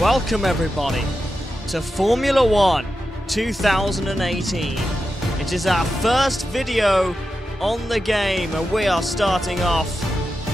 Welcome everybody to Formula One 2018. It is our first video on the game and we are starting off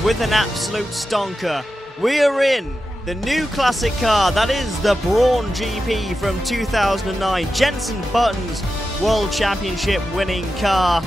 with an absolute stonker. We are in the new classic car, that is the Brawn GP from 2009, Jenson Button's World Championship winning car.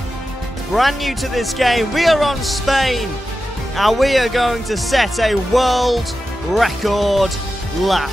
Brand new to this game, we are on Spain and we are going to set a world record lap.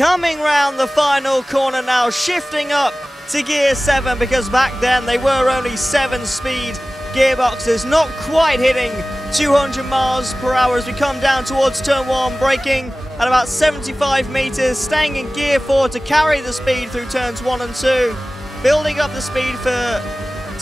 Coming round the final corner now, shifting up to gear 7 because back then they were only 7 speed gearboxes, not quite hitting 200 miles per hour as we come down towards turn 1, braking at about 75 meters, staying in gear 4 to carry the speed through turns 1 and 2, building up the speed for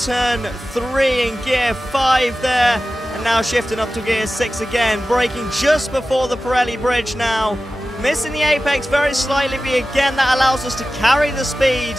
turn 3 in gear 5 there, and now shifting up to gear 6 again, braking just before the Pirelli bridge now, missing the apex very slightly, but again that allows us to carry the speed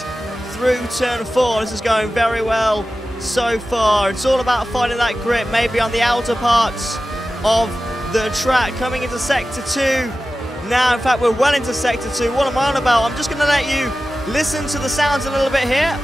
through turn 4. This is going very well so far. It's all about finding that grip, maybe on the outer parts of the track. Coming into sector 2 now. In fact, we're well into sector 2. What am I on about? I'm just going to let you listen to the sounds a little bit here.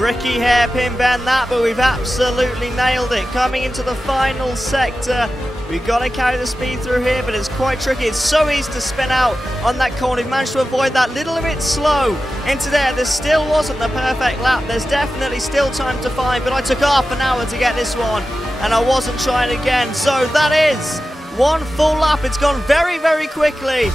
Tricky hairpin bend that, but we've absolutely nailed it. Coming into the final sector, we've got to carry the speed through here, but it's quite tricky. It's so easy to spin out on that corner. We've managed to avoid that little bit slow into there. This still wasn't the perfect lap. There's definitely still time to find, but I took half an hour to get this one, and I wasn't trying again. So that is one full lap. It's gone very, very quickly,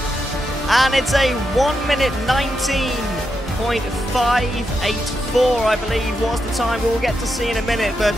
and it's a 1 minute 19 0.584, I believe, was the time we'll get to see in a minute. But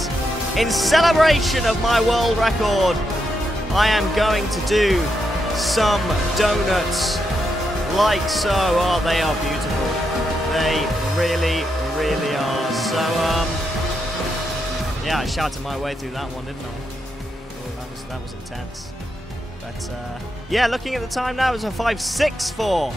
in celebration of my world record, I am going to do some donuts like so. Oh, they are beautiful. They really, really are. So, um, yeah, I shouted my way through that one, didn't I? Oh, that was, that was intense. But, uh, yeah, looking at the time now, it's a 5.64.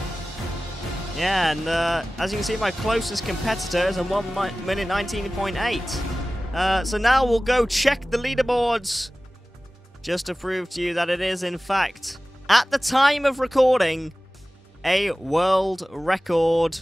Yeah, and uh, as you can see, my closest competitor is on 1 minute 19.8. Uh, so now we'll go check the leaderboards just to prove to you that it is, in fact, at the time of recording, a world record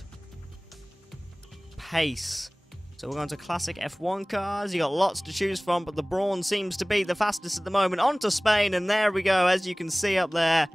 pace. So we're going to classic F1 cars. You got lots to choose from, but the Brawn seems to be the fastest at the moment. On to Spain, and there we go, as you can see up there.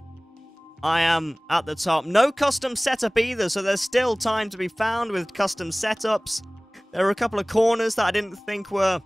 I am at the top. No custom setup either, so there's still time to be found with custom setups. There are a couple of corners that I didn't think were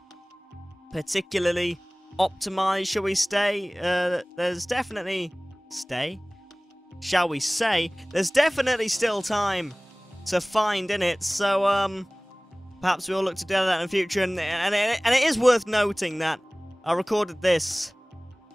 particularly optimized, shall we stay? Uh, there's definitely... Stay? Shall we say? There's definitely still time to find in it, so, um... Perhaps we'll look to do that in the future, and, and, it, and it is worth noting that I recorded this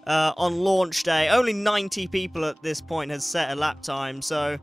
uh, on launch day. Only 90 people at this point has set a lap time, so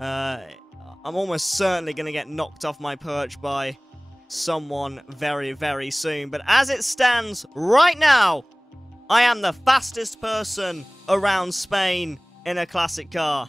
uh, I'm almost certainly going to get knocked off my perch by someone very, very soon. But as it stands right now, I am the fastest person around Spain in a classic car.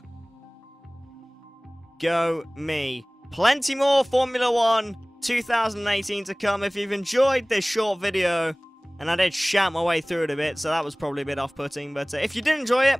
Go me. Plenty more Formula 1 2018 to come. If you've enjoyed this short video, and I did shout my way through it a bit, so that was probably a bit off-putting. But uh, if you did enjoy it,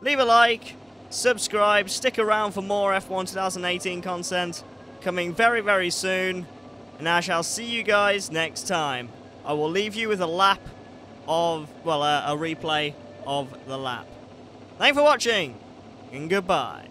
leave a like, subscribe, stick around for more F1 2018 content coming very, very soon. And I shall see you guys next time. I will leave you with a lap of, well, uh, a replay of the lap. Thanks for watching, and goodbye.